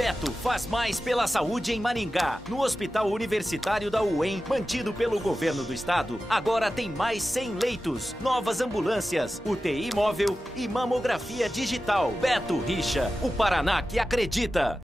Beto faz mais pela saúde em Maringá. No Hospital Universitário da UEM, mantido pelo governo do estado, agora tem mais 100 leitos, novas ambulâncias, UTI móvel e mamografia digital. Beto Richa, o Paraná que acredita.